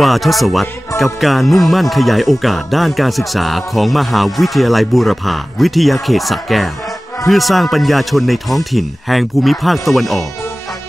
กว่าทศวรรษกับการมุ่งมั่นขยายโอกาสด้านการศึกษาของมหาวิทยาลัยบูรพาวิทยาเขตสระแก้ว เพื่อสร้างปัญญาชนในท้องถิ่นแห่งภูมิภาคตะวันออก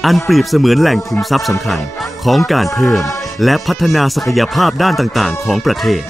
อันเปรียบเสมือนแหล่งขุมทรัพย์สำคัญของการเพิ่ม และพัฒนาศักยภาพด้านต่างๆ ของประเทศ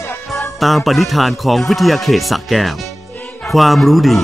ตามปณิธานของวิทยาเขตสระแก้ว ความรู้ดี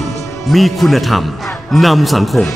มีคุณธรรมนำสังคม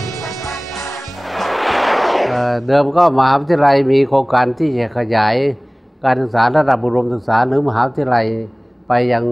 เเดิมก็มหาวิทยาลัยมีโครงการที่จะขยาย การศึกษาระดับอุดมศึกษาหรือมหาวิทยาลัยไปยัง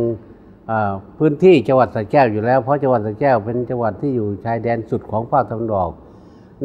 พื้นที่จังหวัดสระแก้วอยู่แล้ว เพราะจังหวัดสระแก้วเป็นจังหวัดที่อยู่ชายแดนสุดของภาคตะวันออก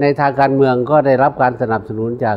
ในทางการเมืองก็ได้รับการสนับสนุนจาก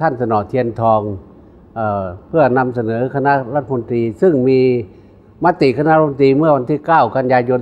ท่านสนอเทียนทองเอเพื่อนำเสนอคณะรัฐมนตรี ซึ่งมีมติคณะรัฐมนตรีเมื่อวันที่ 9 กันยายน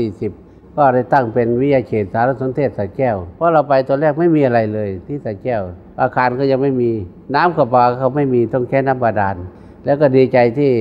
2540 ก็ได้ตั้งเป็นวิทยาเขตสารสนเทศสระแก้ว เพราะเราไปตอนแรกไม่มีอะไรเลยที่สระแก้ว อาคารก็ยังไม่มี น้ำกับปลาเขาไม่มีต้องแค่น้ำบาดาล แล้วก็ดีใจที่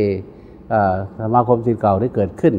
สมาคมศิษย์เก่าได้เกิดขึ้น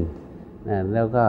แล้วก็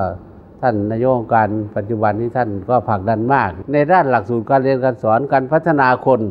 ท่านนายกองการปัจจุบันนี้ท่านก็ผลักดันมาก ในด้านหลักสูตรการเรียนการสอนการพัฒนาคน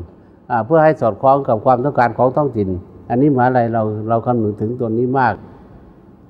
เพื่อให้สอดคล้องกับความต้องการของท้องถิ่น อันนี้มหาลัยเราเราคำนึงถึงตัวนี้มาก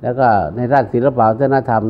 แล้วก็ในด้านศิลปวัฒนธรรม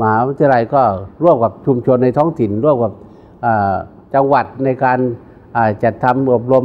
มหาวิทยาลัยก็ร่วมกับชุมชนในท้องถิ่น ร่วมกับจังหวัดในการจัดทำอบรม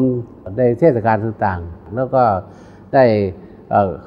ในเทศกาลต่างๆ แล้วก็ได้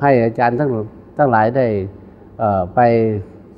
ให้อาจารย์ทั้งทั้งหลายได้ไป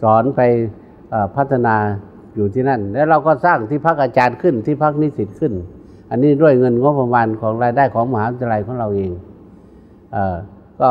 สอนไปพัฒนาอยู่ที่นั่น แล้วเราก็สร้างที่พักอาจารย์ขึ้นที่พักนิสิตขึ้น อันนี้ด้วยเงินงบประมาณของรายได้ของมหาวิทยาลัยของเราเองอก็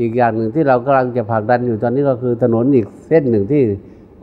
อีกอย่างหนึ่งที่เรากำลังจะผลักดันอยู่ตอนนี้ก็คือถนนอีกเส้นหนึ่งที่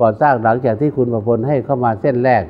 ก่อสร้างหลังจากที่คุณประพลให้เข้ามาเส้นแรก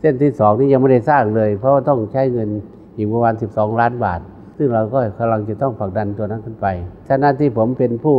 เส้นที่สองที่ยังไม่ได้สร้างเลย เพราะว่าต้องใช้เงินอีกประมาณ 12 ล้านบาท ซึ่งเราก็กำลังจะต้องผลักดันตัวนั้นขึ้นไปฉะนั้นที่ผมเป็นผู้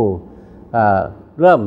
เริ่ม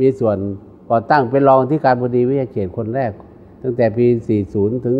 มีส่วนก่อตั้งเป็นรองที่การบดีวิทยาเขตคนแรก ตั้งแต่ปี 40 ถึง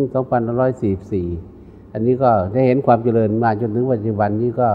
2544 อันนี้ก็ได้เห็นความเจริญมาจนถึงปัจจุบันนี้ก็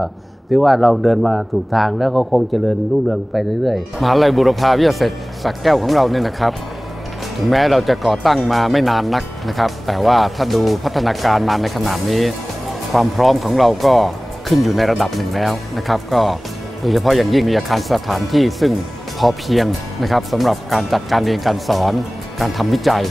ถือว่าเราเดินมาถูกทางแล้วก็คงเจริญรุ่งเรืองไปเรื่อยๆมหาลัยบุรพาวิทยาเศรษฐสักแก้วของเราเนี่ยนะครับ ถึงแม้เราจะก่อตั้งมาไม่นานนักนะครับ แต่ว่าถ้าดูพัฒนาการมาในขนาดนี้ ความพร้อมของเราก็ขึ้นอยู่ในระดับหนึ่งแล้วนะครับ ก็โดยเฉพาะอย่างยิ่งมีอาคารสถานที่ซึ่งพอเพียงนะครับสำหรับการจัดการเรียนการสอน การทำวิจัย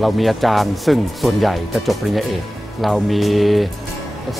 เรามีอาจารย์ซึ่งส่วนใหญ่จะจบปริญญาเอก เรามี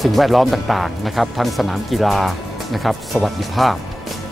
สิ่งแวดล้อมต่างๆนะครับทั้งสนามกีฬานะครับสวัสดิภาพ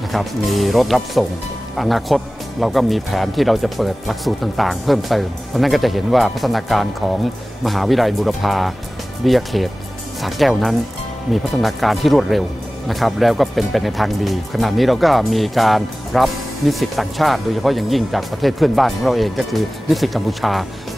นะครับมีรถรับส่ง อนาคตเราก็มีแผนที่เราจะเปิดหลักสูตรต่างๆ เพิ่มเติม เพราะนั้นก็จะเห็นว่าพัฒนาการของมหาวิทยาลัยบุรพาวิทยาเขตสาแก้วนั้น มีพัฒนาการที่รวดเร็วนะครับ แล้วก็เป็นไปในทางดี ขณะนี้เราก็มีการรับนิสิตต่างชาติ โดยเฉพาะอย่างยิ่งจากประเทศเพื่อนบ้านของเราเองก็คือนิสิตกัมพูชา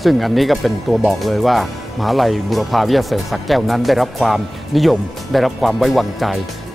ซึ่งอันนี้ก็เป็นตัวบอกเลยว่ามหาลัยบุรพาวิทยาเศรษฐสักแก้วนั้น ได้รับความนิยม ได้รับความไว้วางใจ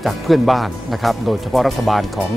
จากเพื่อนบ้านนะครับ โดยเฉพาะรัฐบาลของ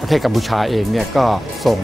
ประเทศกัมพูชาเองเนี่ยก็ส่ง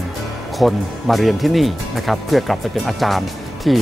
คนมาเรียนที่นี่นะครับเพื่อกลับไปเป็นอาจารย์ที่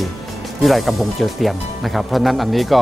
วิไลกำพงเจอเตียนนะครับ เพราะฉะนั้นอันนี้ก็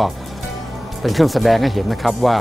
เป็นเครื่องแสดงให้เห็นนะครับว่า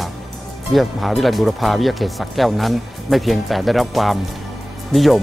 วิทยามหาวิทยาลัยบุรพาวิทยาเขตสักแก้วนั้น ไม่เพียงแต่ได้รับความนิยม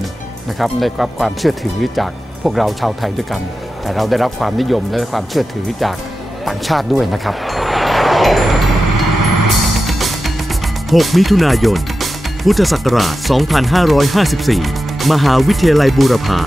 นะครับได้รับความเชื่อถือจากพวกเราชาวไทยด้วยกัน แต่เราได้รับความนิยมและความเชื่อถือจากต่างชาติด้วยนะครับ 6 มิถุนายน พุทธศักราช 2554 มหาวิทยาลัยบูรพา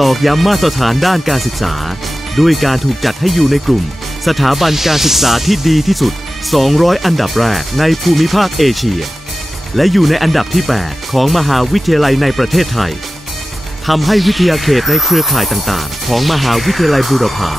ตอกย้ำมาตรฐานด้านการศึกษา ด้วยการถูกจัดให้อยู่ในกลุ่ม สถาบันการศึกษาที่ดีที่สุด 200 อันดับแรกในภูมิภาคเอเชีย และอยู่ในอันดับที่ 8 ของมหาวิทยาลัยในประเทศไทยทำให้วิทยาเขตในเครือข่ายต่างๆ ของมหาวิทยาลัยบูรพา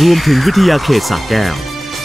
รวมถึงวิทยาเขตสระแก้ว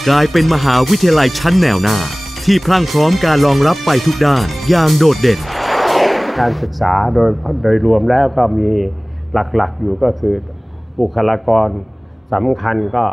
กลายเป็นมหาวิทยาลัยชั้นแนวหน้า ที่พรั่งพร้อมการรองรับไปทุกด้านอย่างโดดเด่น การศึกษาโดยโดยรวมแล้วก็มีหลักๆอยู่ก็คือบุคลากรสำคัญก็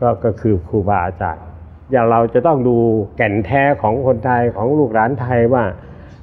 ก็ก็คือครูบาอาจารย์อย่างเราจะต้องดูแก่นแท้ของคนไทยของลูกหลานไทยว่า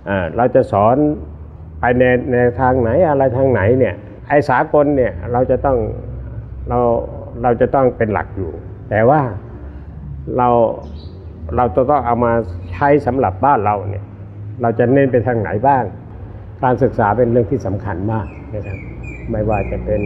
เอ่อเราจะสอนไปในในทางไหนอะไรทางไหนเนี่ยไอสากลเนี่ยเราจะต้องเราเราจะต้องเป็นหลักอยู่ แต่ว่าเรา เราจะต้องเอามาใช้สำหรับบ้านเราเนี่ย เราจะเน้นไปทางไหนบ้าง การศึกษาเป็นเรื่องที่สำคัญมากนะครับ ไม่ว่าจะเป็น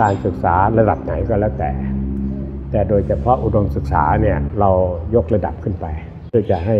การศึกษาระดับไหนก็แล้วแต่ แต่โดยเฉพาะอุดมศึกษาเนี่ยเรายกระดับขึ้นไปเพื่อจะให้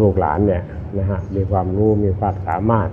ลูกหลานเนี่ยนะฮะมีความรู้มีความสามารถ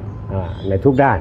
ในทุกด้าน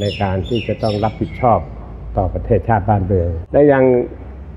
ในการที่จะต้องรับผิดชอบต่อประเทศชาติบ้านเมืองและยัง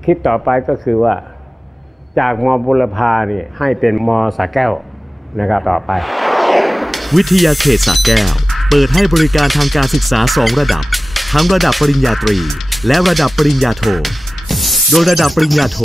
คิดต่อไปก็คือว่า จากมบุรพานี่ให้เป็นมสาแก้วนะครับต่อไป วิทยาเขตสาแก้ว เปิดให้บริการทางการศึกษา 2 ระดับ ทั้งระดับปริญญาตรี และระดับปริญญาโท โดยระดับปริญญาโท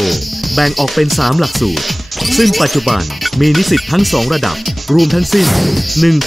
แบ่งออกเป็น 3 หลักสูตร ซึ่งปัจจุบันมีนิสิตทั้ง 2 ระดับ รวมทั้งสิ้น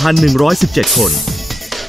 1,117 คน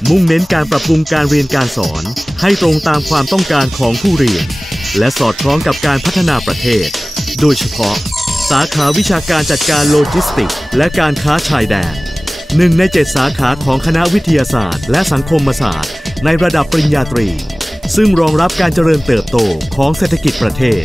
มุ่งเน้นการปรับปรุงการเรียนการสอน ให้ตรงตามความต้องการของผู้เรียน และสอดคล้องกับการพัฒนาประเทศ โดยเฉพาะ สาขาวิชาการจัดการโลจิสติก และการค้าชายแดนหนึ่งในเจ็ดสาขาของคณะวิทยาศาสตร์ และสังคมศาสตร์ ในระดับปริญญาตรี ซึ่งรองรับการเจริญเติบโตของเศรษฐกิจประเทศ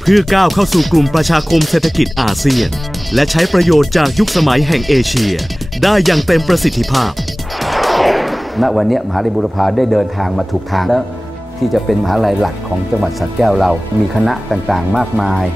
เพื่อก้าวเข้าสู่กลุ่มประชาคมเศรษฐกิจอาเซียน และใช้ประโยชน์จากยุคสมัยแห่งเอเชีย ได้อย่างเต็มประสิทธิภาพ ณ วันนี้มหาลัยบุรพาได้เดินทางมาถูกทางแล้วที่จะเป็นมหาลัยหลักของจังหวัดสระแก้วเรา มีคณะต่างๆ มากมาย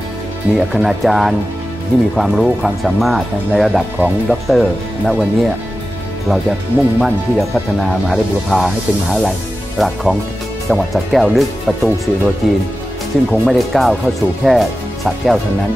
มีคณาจารย์ที่มีความรู้ความสามารถในระดับของด็อกเตอร์ณวันนี้เราจะมุ่งมั่นที่จะพัฒนามหาวิทยาลัยบุรพาให้เป็นมหาลัยหลักของจังหวัดสระแก้วลึกประตูสู่โลจีน ซึ่งคงไม่ได้ก้าวเข้าสู่แค่สระแก้วเท่านั้น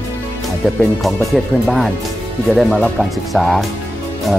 อาจจะเป็นของประเทศเพื่อนบ้าน ที่จะได้มารับการศึกษา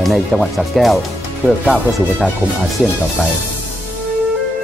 ในจังหวัดสระแก้ว เพื่อก้าวเข้าสู่ประชาคมอาเซียนต่อไป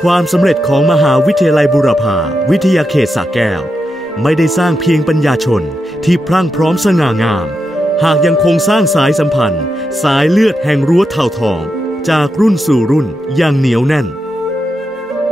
ความสำเร็จของมหาวิทยาลัยบุรพาวิทยาเขตสระแก้ว ไม่ได้สร้างเพียงปัญญาชนที่พรั่งพร้อมสง่างาม หากยังคงสร้างสายสัมพันธ์ สายเลือดแห่งรั้วเท่าทอง จากรุ่นสู่รุ่นอย่างเหนียวแน่น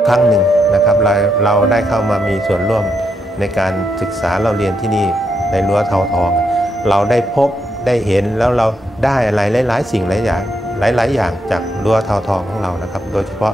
ครั้งหนึ่งนะครับเราเราได้เข้ามามีส่วนร่วมในการศึกษาเราเรียนที่นี่ในรั้วเท่าทอง เราได้พบได้เห็นแล้วเราได้อะไรหลาย ๆ สิ่งหลายอย่างหลาย ๆ อย่างจากรั้วเท่าทองของเรานะครับ โดยเฉพาะ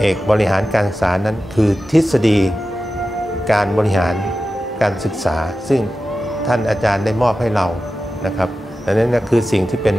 เอกบริหารการศึกษานั้นคือทฤษฎี การบริหารการศึกษา ซึ่งท่านอาจารย์ได้มอบให้เรานะครับดังนั้นคือสิ่งที่เป็น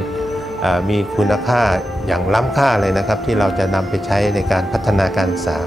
มีคุณค่าอย่างล้ำค่าเลยนะครับ ที่เราจะนำไปใช้ในการพัฒนาการศึกษา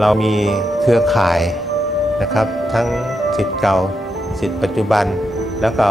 เรามีเครือข่ายนะครับทั้งสิทธิ์เก่าสิทธิ์ปัจจุบัน แล้วก็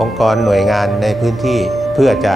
องค์กรหน่วยงานในพื้นที่เพื่อจะ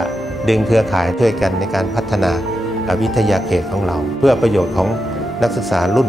ดึงเครือข่ายช่วยกันในการพัฒนาวิทยาเขตของเรา เพื่อประโยชน์ของนักศึกษารุ่น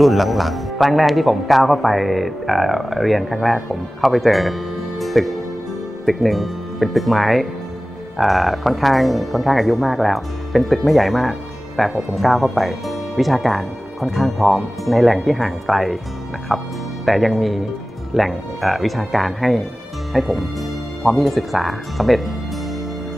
รุ่นหลังๆ ครั้งแรกที่ผมก้าวเข้าไปเเรียนครั้งแรกผมเข้าไปเจอตึกตึกหนึ่งเป็นตึกไม้ค่อนข้างค่อนข้างอายุมากแล้ว เป็นตึกไม่ใหญ่มาก แต่พอผมก้าวเข้าไป วิชาการค่อนข้างพร้อมในแหล่งที่ห่างไกลนะครับ แต่ยังมีแหล่งวิชาการให้ให้ผมพร้อมที่จะศึกษาสำเร็จ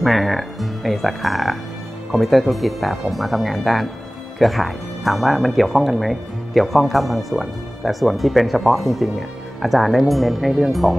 มาในสาขาคอมพิวเตอร์ธุรกิจแต่ผมมาทำงานด้านเครือข่าย ถามว่ามันเกี่ยวข้องกันไหม เกี่ยวข้องครับบางส่วน แต่ส่วนที่เป็นเฉพาะจริงๆเนี่ยอาจารย์ได้มุ่งเน้นให้เรื่องของ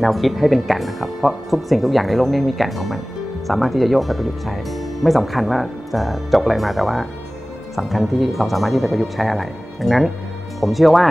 แนวคิดให้เป็นแก่นนะครับ เพราะทุกสิ่งทุกอย่างในโลกนี้มีแก่นของมัน สามารถที่จะโยกไปประยุกต์ใช้ ไม่สำคัญว่าจะจบอะไรมาแต่ว่าสำคัญที่เราสามารถที่จะประยุกต์ใช้อะไร ดังนั้นผมเชื่อว่า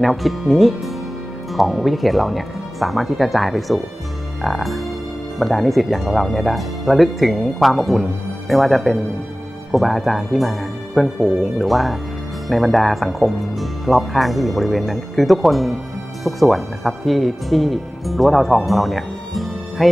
แนวคิดนี้ของวิทยาเขตเราเนี่ยสามารถที่กระจายไปสู่บรรดานิสิตอย่างเราเนี่ยได้ระลึกถึงความอบอุ่น ไม่ว่าจะเป็นครูบาอาจารย์ที่มาเพื่อนฝูงหรือว่า ในบรรดาสังคมรอบข้างที่อยู่บริเวณนั้น คือทุกคนทุกส่วนนะครับที่ที่รั้วเทาทองของเราเนี่ยให้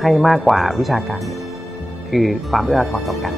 ให้มากกว่าวิชาการ คือความเอื้ออาทรต่อกัน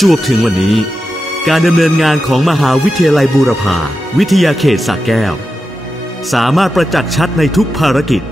จวบถึงวันนี้ การดำเนินงานของมหาวิทยาลัยบูรพาวิทยาเขตสระแก้ว สามารถประจักษ์ชัดในทุกภารกิจ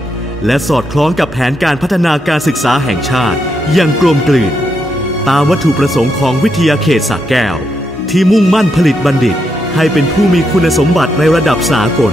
และสอดคล้องกับแผนการพัฒนาการศึกษาแห่งชาติ อย่างกลมกลืน ตามวัตถุประสงค์ของวิทยาเขตสระแก้ว ที่มุ่งมั่นผลิตบัณฑิต ให้เป็นผู้มีคุณสมบัติในระดับสากล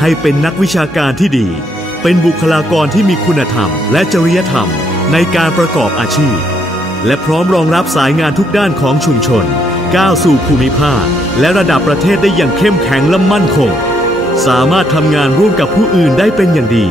ให้เป็นนักวิชาการที่ดี เป็นบุคลากรที่มีคุณธรรม และจริยธรรมในการประกอบอาชีพ และพร้อมรองรับสายงานทุกด้านของชุมชน ก้าวสู่ภูมิภาค และระดับประเทศได้อย่างเข้มแข็งและมั่นคง สามารถทำงานร่วมกับผู้อื่นได้เป็นอย่างดี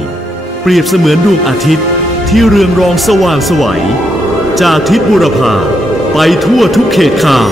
เปรียบเสมือนดวงอาทิตย์ที่เรืองรองสว่างสวยจากทิศบุรพาไปทั่วทุกเขตข่าว